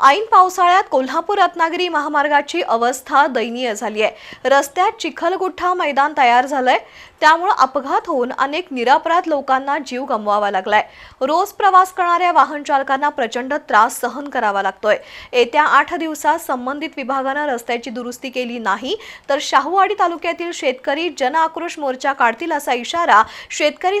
ऐन पावसाळ्यात कोल्हापूर रत्नागिरी महामार्गाची अवस्था दयनीय झाली आहे. रस्त्यात चिखलगुठ्ठा मैदान तयार झालंय. त्यामुळे अपघात होऊन अनेक निरापराध लोकांना जीव गमवावा लागलाय. रोज प्रवास करणाऱ्या वाहन चालकांना प्रचंड त्रास सहन करावा लागतोय. येत्या आठ दिवसात संबंधित विभागानं रस्त्याची दुरुस्ती केली नाही तर शाहूवाडी तालुक्यातील शेतकरी जन आक्रोश मोर्चा काढतील असा इशारा शेतकरी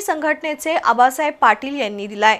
संघटनेचे आबासाहेब पाटील यांनी दिलाय.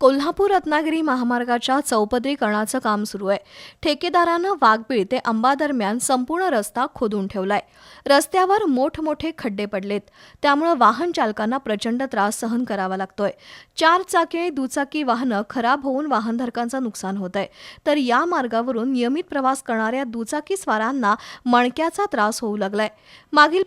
कोल्हापूर रत्नागिरी महामार्गाच्या चौपदरीकरणाचं काम सुरू आहे. ठेकेदारानं वाघबीळ ते अंबा दरम्यान संपूर्ण रस्ता खोदून ठेवलाय. रस्त्यावर मोठमोठे खड्डे पडलेत. त्यामुळे वाहन चालकांना प्रचंड त्रास सहन करावा लागतोय. चार चाकी दुचाकी वाहनं खराब होऊन वाहनधारकांचं नुकसान होत आहे तर या मार्गावरून नियमित प्रवास करणाऱ्या दुचाकी स्वारांना मणक्याचा त्रास होऊ लागलाय. मागील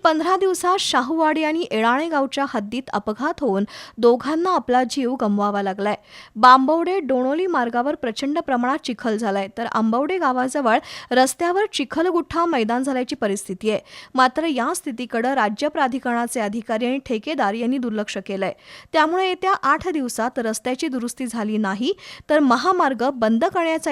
पंधरा दिवसात शाहूवाडी आणि एळाणे गावच्या हद्दीत अपघात होऊन दोघांना आपला जीव गमवावा लागलाय. बांबवडे डोणोली मार्गावर प्रचंड प्रमाणात चिखल झालाय. तर आंबवडे गावाजवळ रस्त्यावर चिखलगुठ्ठा मैदान झाल्याची परिस्थिती आहे. मात्र या स्थितीकडे राज्य प्राधिकरणाचे अधिकारी आणि ठेकेदार यांनी दुर्लक्ष केलंय. त्यामुळे येत्या आठ दिवसात रस्त्याची दुरुस्ती झाली नाही तर महामार्ग बंद करण्याचा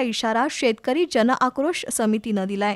इशारा शेतकरी जनआक्रोश समितीनं दिलाय.